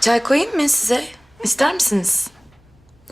Çay koyayım mı size? İster misiniz?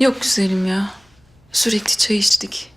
Yok güzelim ya. Sürekli çay içtik.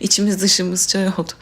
İçimiz dışımız çay oldu.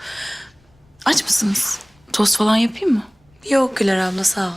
Aç mısınız? Tost falan yapayım mı? Yok Güler abla sağ ol.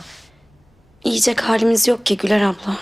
Yiyecek halimiz yok ki Güler abla.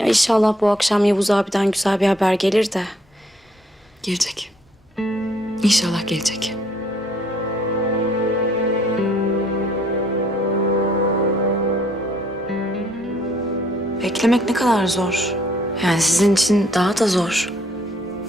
Ya inşallah bu akşam Yavuz abiden güzel bir haber gelir de. Gelecek. İnşallah gelecek. Beklemek ne kadar zor. Yani sizin için daha da zor.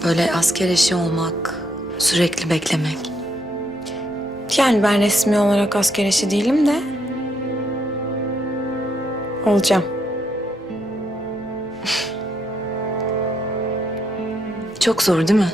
Böyle asker eşi olmak, sürekli beklemek. Yani ben resmi olarak asker eşi değilim de... Olacağım. Çok zor değil mi?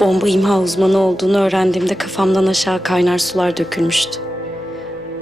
Bomba imha uzmanı olduğunu öğrendiğimde kafamdan aşağı kaynar sular dökülmüştü.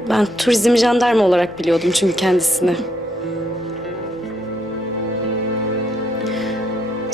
Ben turizm jandarma olarak biliyordum çünkü kendisini.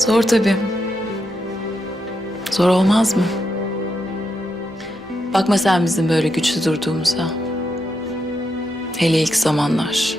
Zor tabii. Zor olmaz mı? Bakma sen bizim böyle güçlü durduğumuza. Hele ilk zamanlar.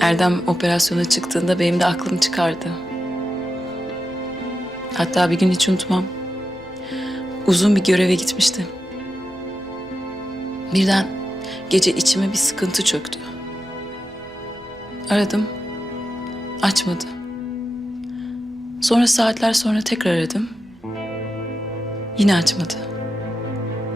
Erdem operasyona çıktığında benim de aklım çıkardı. Hatta bir gün hiç unutmam. Uzun bir göreve gitmişti. Birden gece içime bir sıkıntı çöktü. Aradım. Açmadı. Sonra saatler sonra tekrar aradım. Yine açmadı.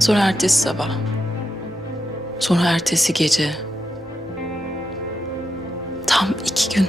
Sonra ertesi sabah. Sonra ertesi gece. Tam iki gün.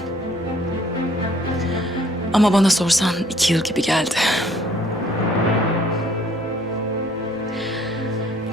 Ama bana sorsan iki yıl gibi geldi.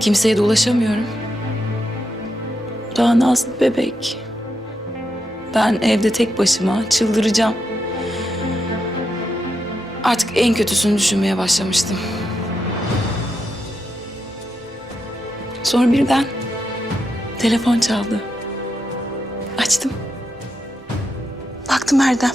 Kimseye de ulaşamıyorum. Daha Nazlı bebek. Ben evde tek başıma çıldıracağım. Artık en kötüsünü düşünmeye başlamıştım. Sonra birden telefon çaldı. Açtım. Baktım Erdem.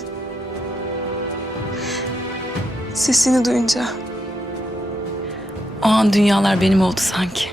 Sesini duyunca o an dünyalar benim oldu sanki.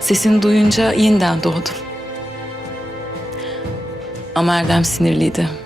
Sesini duyunca yeniden doğdum. Ama Erdem sinirliydi.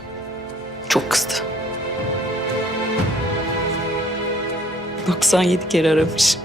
97 kere aramış.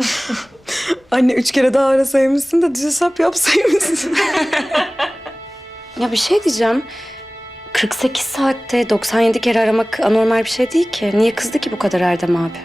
Anne üç kere daha arasaymışsın da düz hesap yapsaymışsın. Ya bir şey diyeceğim. 48 saatte 97 kere aramak anormal bir şey değil ki. Niye kızdı ki bu kadar Erdem abi?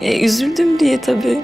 E, üzüldüm diye tabii.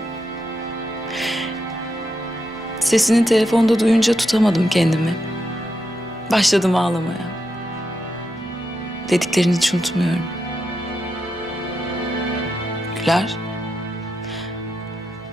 Sesini telefonda duyunca tutamadım kendimi. Başladım ağlamaya. Dediklerini hiç unutmuyorum. Güler.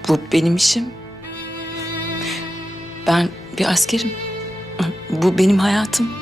Bu benim işim. Ben bir askerim. Bu benim hayatım.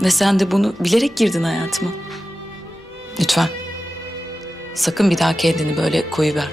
Ve sen de bunu bilerek girdin hayatıma. Lütfen. Sakın bir daha kendini böyle koyuverme.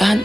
Ben,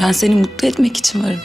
ben seni mutlu etmek için varım.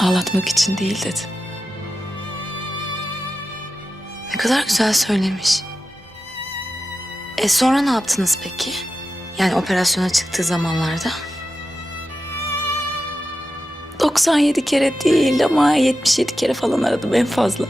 Ağlatmak için değil dedi. Ne kadar güzel söylemiş. E sonra ne yaptınız peki? Yani operasyona çıktığı zamanlarda. 97 kere değil ama 77 kere falan aradım en fazla.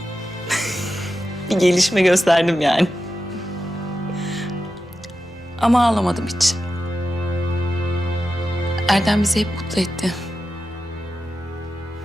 bir gelişme gösterdim yani. Ama ağlamadım hiç. Erdem bizi hep mutlu etti.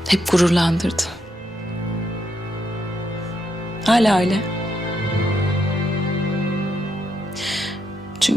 Hep gururlandırdı. Hala öyle.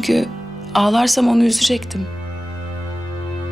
Çünkü ağlarsam onu üzecektim.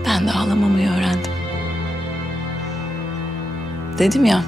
Ben de ağlamamayı öğrendim. Dedim ya,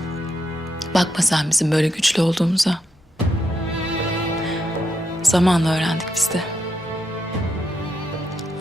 bakma sen bizim böyle güçlü olduğumuza. Zamanla öğrendik biz de.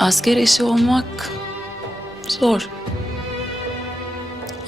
Asker eşi olmak zor.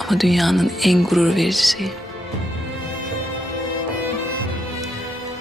Ama dünyanın en gurur verici şeyi.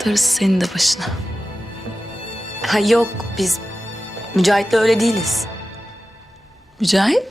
Darısı senin de başına. Ha yok biz Mücahit'le öyle değiliz. Mücahit?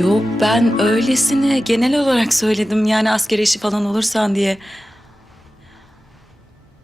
Yok ben öylesine genel olarak söyledim yani asker işi falan olursan diye.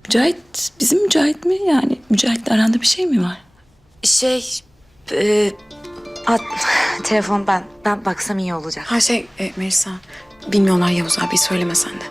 Mücahit bizim Mücahit mi yani? Mücahit'le aranda bir şey mi var? Şey, e, at, telefon ben. Ben baksam iyi olacak. Ha şey e, Melisa. Bilmiyorlar Yavuz abi söyleme sen de.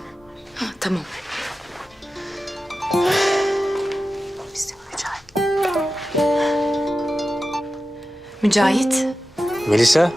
Ha, tamam. Bizim Mücahit. Mücahit. Melisa.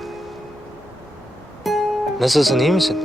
Nasılsın, iyi misin?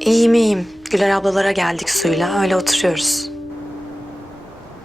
İyiyim iyiyim. Güler ablalara geldik suyla. Öyle oturuyoruz.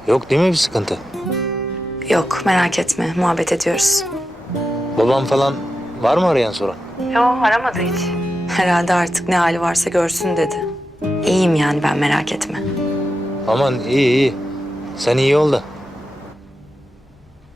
Yok değil mi bir sıkıntı? Yok merak etme. Muhabbet ediyoruz. Babam falan var mı arayan soran? Yok aramadı hiç. Herhalde artık ne hali varsa görsün dedi. İyiyim yani ben merak etme. Aman iyi iyi. Sen iyi ol da.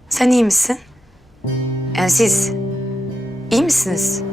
Sen iyi misin? Yani siz iyi misiniz?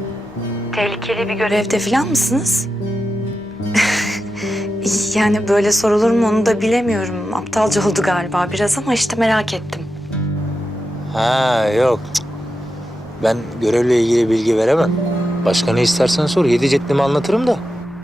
Tehlikeli bir görevde falan mısınız? yani böyle sorulur mu onu da bilemiyorum. Aptalca oldu galiba biraz ama işte merak ettim. Ha yok. Ben görevle ilgili bilgi veremem. Başka ne istersen sor. Yedi cetlimi anlatırım da.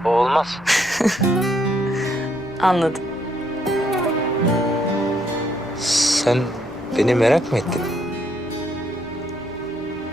O olmaz. Anladım. Sen beni merak mı ettin?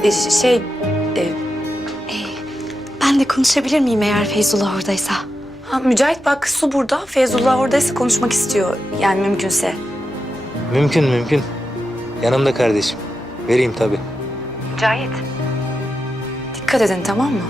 E, şey, e, Ben de konuşabilir miyim eğer Feyzullah oradaysa? ha, Mücahit bak su burada. Feyzullah oradaysa konuşmak istiyor. Yani mümkünse. Mümkün mümkün. Yanımda kardeşim. Vereyim tabii. Mücahit. Dikkat edin tamam mı?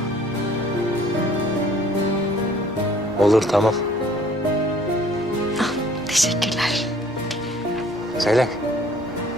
Olur tamam. Teşekkürler. Çaylak.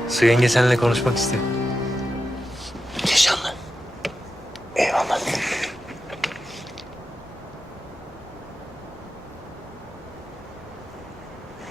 Su yenge seninle konuşmak istiyor. Nişanlı. Eyvallah.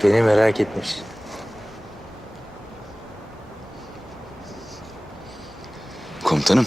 Beni merak etmiş. Komutanım.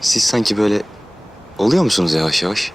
Siz sanki böyle oluyor musunuz yavaş yavaş?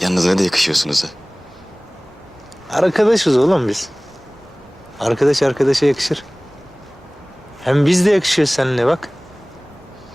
Yanınıza da yakışıyorsunuz ha. Arkadaşız oğlum biz. Arkadaş arkadaşa yakışır. Hem biz de yakışıyoruz seninle bak.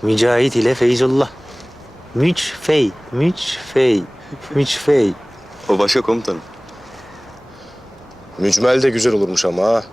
Mücahit ile Feyzullah. Müç fey, müç fey, müç fey. O başka komutanım. Mücmel de güzel olurmuş ama ha.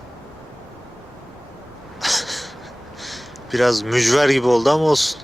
Biraz mücver gibi oldu ama olsun.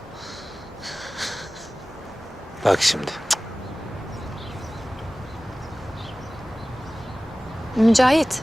Bak şimdi. Mücahit.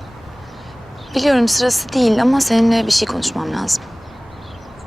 Biliyorum sırası değil ama seninle bir şey konuşmam lazım.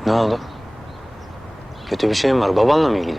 Ne oldu? Kötü bir şey mi var? Babanla mı ilgili?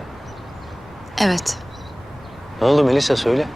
Evet. Ne oldu Melisa söyle.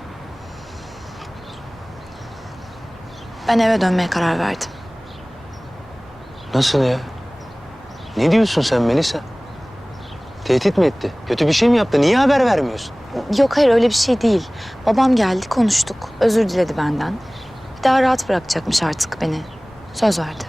Ben eve dönmeye karar verdim. Nasıl ya? Ne diyorsun sen Melisa? Tehdit mi etti? Kötü bir şey mi yaptı? Niye haber vermiyorsun? Yok hayır öyle bir şey değil. Babam geldi konuştuk. Özür diledi benden. Bir daha rahat bırakacakmış artık beni. Söz verdi.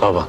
Baba.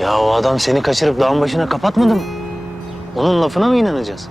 Ya o adam seni kaçırıp dağın başına kapatmadı mı? Onun lafına mı inanacağız?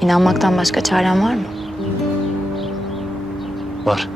İnanmaktan başka çarem var mı? Var.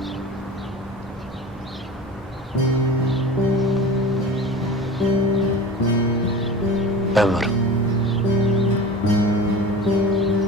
Ben varım.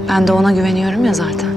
Ben de ona güveniyorum ya zaten.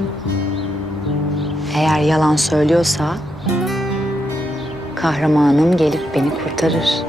Eğer yalan söylüyorsa kahramanım gelip beni kurtarır.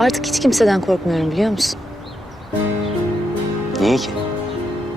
Artık hiç kimseden korkmuyorum biliyor musun? Niye ki?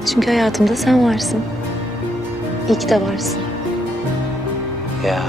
Çünkü hayatımda sen varsın. İyi ki de varsın. Ya.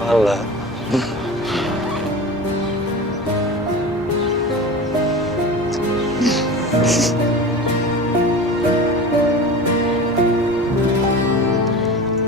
Vallahi.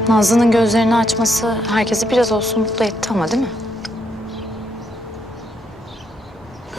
Nazlı'nın gözlerini açması herkesi biraz olsun mutlu etti ama değil mi?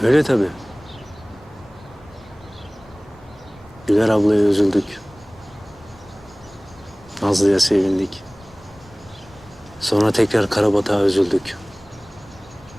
Öyle tabii. Güler ablaya üzüldük. Nazlı'ya sevindik. Sonra tekrar Karabatak'a üzüldük.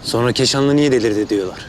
Sonra Keşanlı niye delirdi diyorlar.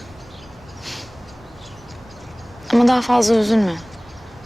Ama daha fazla üzülme.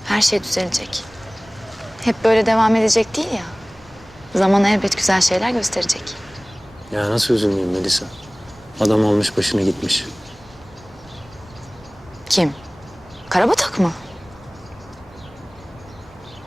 Her şey düzelecek. hep böyle devam edecek değil ya. Zaman elbet güzel şeyler gösterecek. Ya nasıl üzülmeyeyim Melisa? Adam almış başına gitmiş. Kim? Karabatak mı?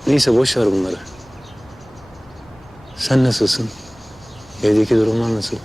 Neyse boş ver bunları. Sen nasılsın? Evdeki durumlar nasıl?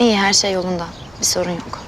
İyi her şey yolunda. Bir sorun yok.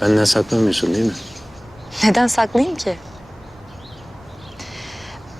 Benden saklamıyorsun değil mi? Neden saklayayım ki?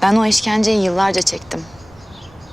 Ben o işkenceyi yıllarca çektim.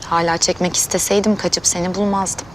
Hala çekmek isteseydim kaçıp seni bulmazdım.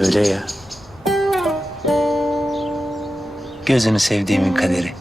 Öyle ya. Gözünü sevdiğimin kaderi.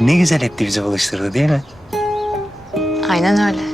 Ne güzel etti bizi buluşturdu değil mi? Aynen öyle.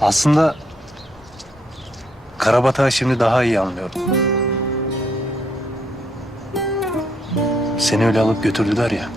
Aslında Karabatak'ı şimdi daha iyi anlıyorum. Seni öyle alıp götürdüler ya.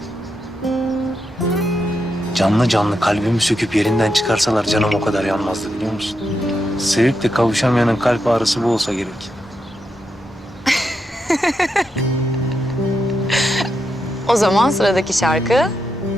Canlı canlı kalbimi söküp yerinden çıkarsalar canım o kadar yanmazdı biliyor musun? Sevip de kavuşamayanın kalp ağrısı bu olsa gerek. O zaman sıradaki şarkı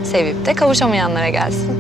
sevip de kavuşamayanlara gelsin.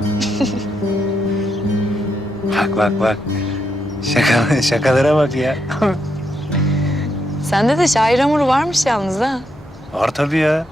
Bak bak bak. Şaka, şakalara bak ya. Sende de şair hamuru varmış yalnız ha. Var tabii ya.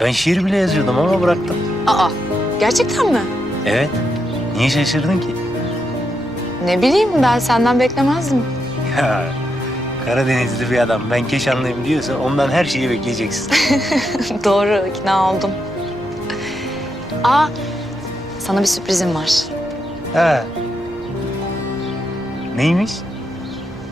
Ben şiir bile yazıyordum ama bıraktım. Aa, gerçekten mi? Evet. Niye şaşırdın ki? Ne bileyim ben senden beklemezdim. Ya Karadenizli bir adam ben Keşanlıyım diyorsa ondan her şeyi bekleyeceksin. Doğru, ikna oldum. Aa, sana bir sürprizim var. ha. Neymiş?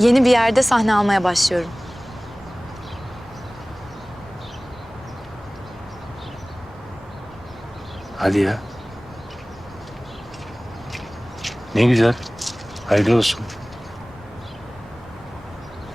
Yeni bir yerde sahne almaya başlıyorum. Hadi ya. Ne güzel. Hayırlı olsun.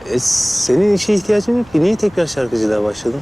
E, senin işe ihtiyacın yok ki. Niye tekrar şarkıcılığa başladın?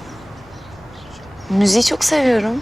Müziği çok seviyorum.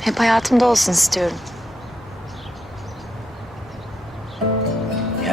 Hep hayatımda olsun istiyorum.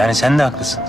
Yani sen de haklısın.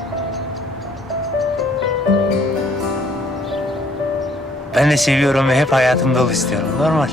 Ben de seviyorum ve hep hayatımda ol istiyorum. Normal.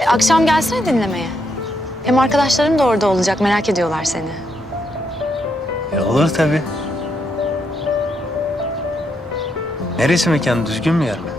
E, akşam gelsene dinlemeye. Hem arkadaşlarım da orada olacak, merak ediyorlar seni. E, olur tabii. Neresi mekan? Düzgün bir yer mi?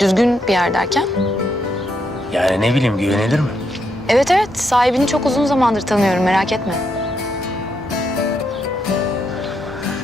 Düzgün bir yer derken? Yani ne bileyim güvenilir mi? Evet evet, sahibini çok uzun zamandır tanıyorum, merak etme.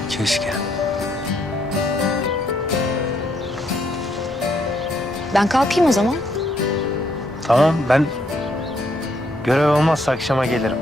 Keşke. Ben kalkayım o zaman. Tamam ben görev olmazsa akşama gelirim.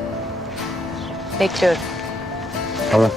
Bekliyorum. Tamam.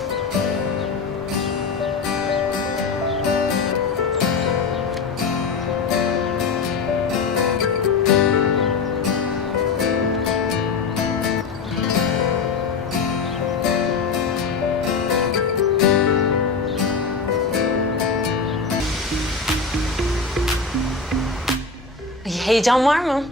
Heyecan var mı?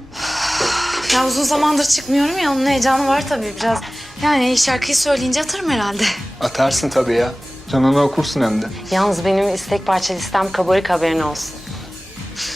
Ya uzun zamandır çıkmıyorum ya, onun heyecanı var tabii biraz. Yani ilk şarkıyı söyleyince atarım herhalde. Atarsın tabii ya. Canını okursun hem de. Yalnız benim istek parça listem kabarık haberin olsun.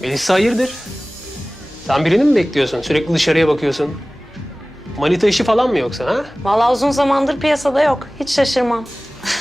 Melisa hayırdır? Sen birini mi bekliyorsun? Sürekli dışarıya bakıyorsun. Manita işi falan mı yoksa ha? Vallahi uzun zamandır piyasada yok. Hiç şaşırmam.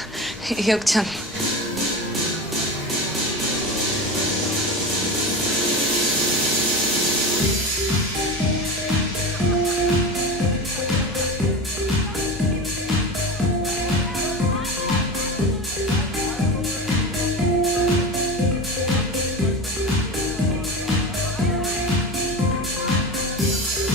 Yok canım.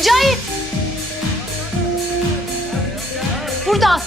Mücahit! Buradan.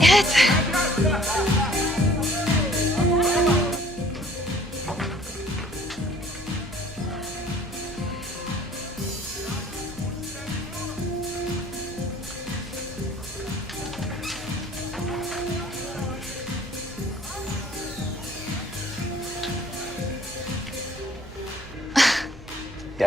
Evet.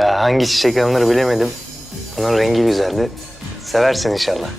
Ya hangi çiçek alınır bilemedim. Bunun rengi güzeldi. Seversin inşallah.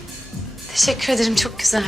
Teşekkür ederim çok güzel.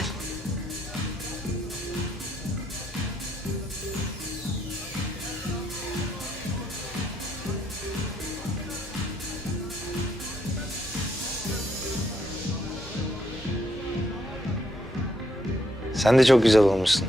Sen de çok güzel olmuşsun.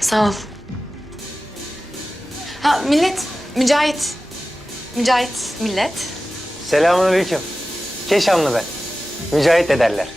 Sağ ol. Ha millet, Mücahit. Mücahit millet. Selamünaleyküm. Keşanlı ben. Mücahit de derler.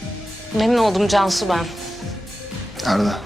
Memnun oldum Cansu ben. Arda.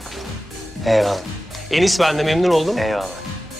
Eyvallah. Enis ben de memnun oldum. Eyvallah.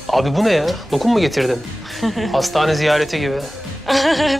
Abi bu ne ya? Dokun mu getirdin? Hastane ziyareti gibi.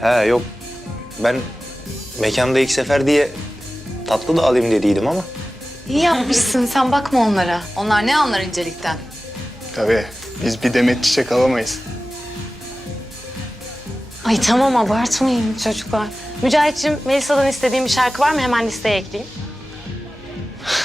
Ha yok. Ben mekanda ilk sefer diye tatlı da alayım dediydim ama. İyi yapmışsın sen bakma onlara. Onlar ne anlar incelikten. Tabii. Biz bir demet çiçek alamayız. Ay tamam abartmayın çocuklar. Mücahit'ciğim Melisa'dan istediğim bir şarkı var mı? Hemen listeye ekleyeyim.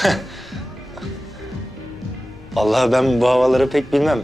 Vallahi ben bu havaları pek bilmem.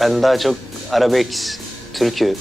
Ben daha çok arabesk, türkü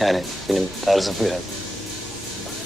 yani benim tarzım biraz.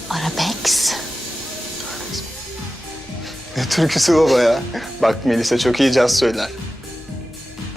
Arabex. Ne türküsü baba ya. Bak Melisa çok iyi caz söyler.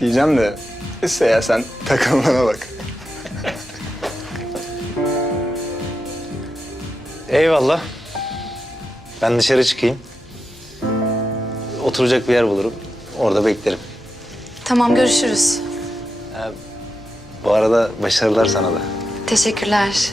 Diyeceğim de neyse ya sen takılmana bak. Eyvallah. Ben dışarı çıkayım. Oturacak bir yer bulurum. Orada beklerim. Tamam görüşürüz. Bu arada başarılar sana da. Teşekkürler.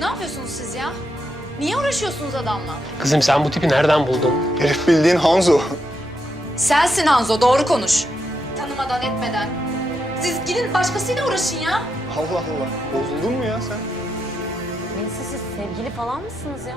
Ne yapıyorsunuz siz ya? Niye uğraşıyorsunuz adamla? Kızım sen bu tipi nereden buldun? Herif bildiğin Hanzo. Sensin Hanzo, doğru konuş. Tanımadan etmeden. Siz gidin başkasıyla uğraşın ya. Allah Allah. Bozuldun mu ya sen? Melisa siz sevgili falan mısınız ya?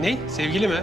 Ne? Sevgili mi?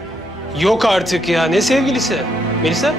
Yok artık ya. Ne sevgilisi? Melisa?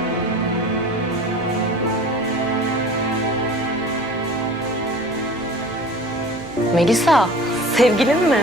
Melisa, sevgilin mi?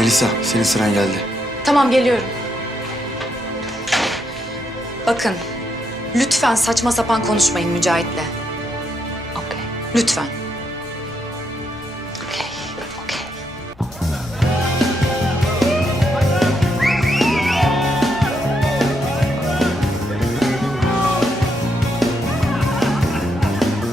Melisa senin sıran geldi. Tamam geliyorum. Bakın lütfen saçma sapan konuşmayın Mücahit'le. Okey. Lütfen.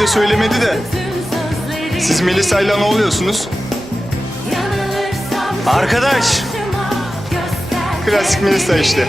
Bize söylemedi de. Siz Melisa'yla ne oluyorsunuz? Arkadaş! Klasik Melisa işte.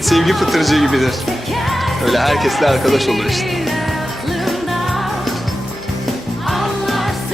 Sevgi fıtırcı gibidir. Öyle herkesle arkadaş olur işte.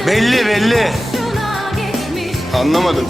Belli belli. Anlamadım.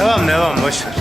Devam devam boş ver.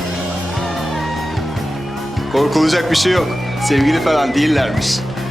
Korkulacak bir şey yok. Sevgili falan değillermiş.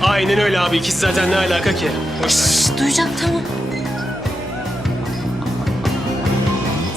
Aynen öyle abi. İkisi zaten ne alaka ki? Boş ver. Şşş, duyacak tamam.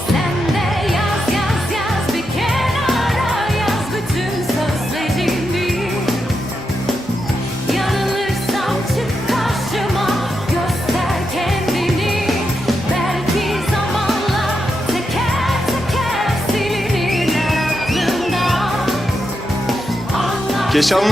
Sen de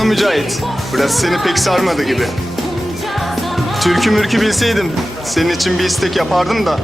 Mücahit. Burası seni pek sarmadı gibi. Türkü mürkü bilseydim senin için bir istek yapardım da.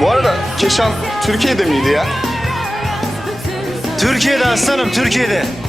Bu arada Keşan Türkiye'de miydi ya? Türkiye'de aslanım Türkiye'de.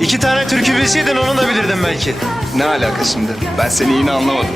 İki tane türkü bilseydin onu da bilirdim belki. Ne alaka şimdi? Ben seni yine anlamadım.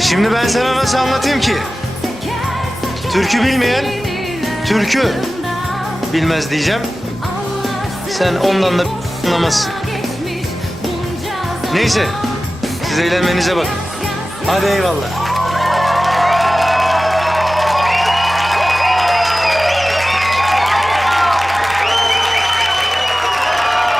Şimdi ben sana nasıl anlatayım ki? Türkü bilmeyen türkü bilmez diyeceğim. Sen ondan da anlamazsın. Neyse siz eğlenmenize bakın. Hadi eyvallah.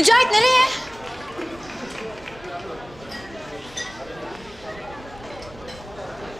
Mücahit nereye?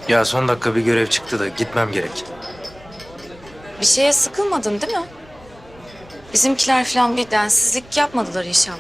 Ya son dakika bir görev çıktı da gitmem gerek. Bir şeye sıkılmadın değil mi? Bizimkiler falan bir densizlik yapmadılar inşallah.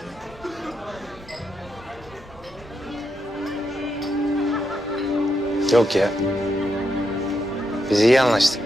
Yok ya. Biz iyi anlaştık.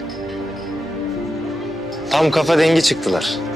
Tam kafa dengi çıktılar.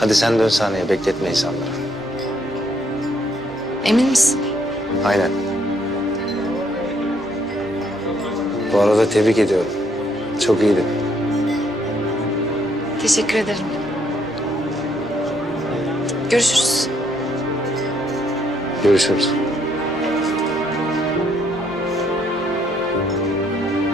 Hadi sen dön sahneye bekletme insanları. Emin misin? Aynen. Bu arada tebrik ediyorum. Çok iyiydin. Teşekkür ederim. Görüşürüz. Görüşürüz.